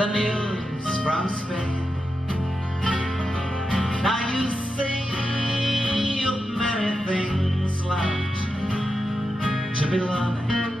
the news from Spain. Now you say you've many things left to be learning,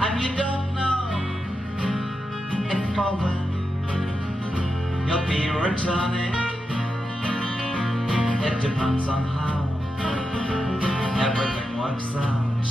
and you don't know if or when you'll be returning. It depends on how everything works out.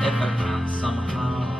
If it can somehow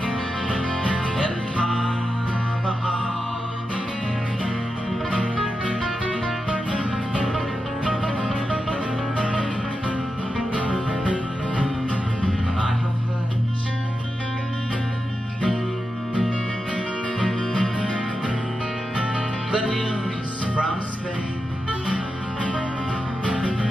the news from Spain.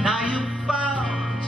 Now you found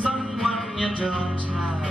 someone you don't have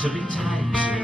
to be tied to.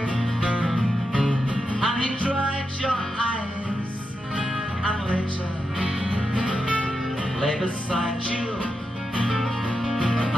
And he dried your eyes and later lay beside you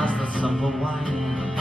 as the simple wine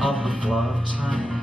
of the flow of time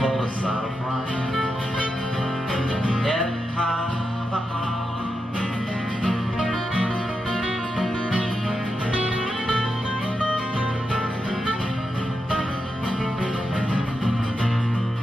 pulled us out of rhyme. Airport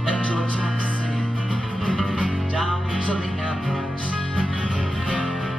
in your taxi, down to the airport,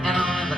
and only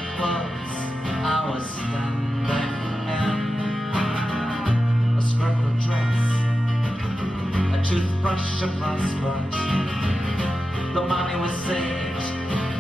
the money was saved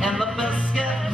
and the biscuit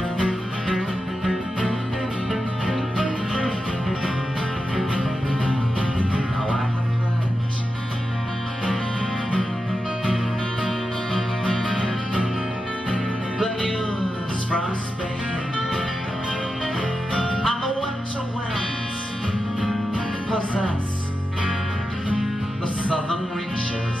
the southern reaches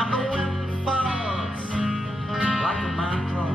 and the wind falls like a mantle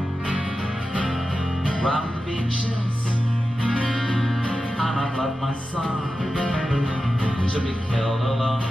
round the beaches. And I've left my son to be killed alone.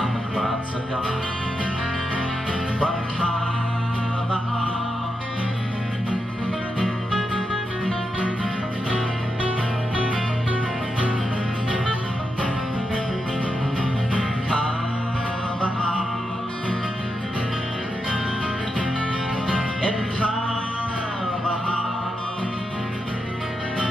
And the crowds are gone from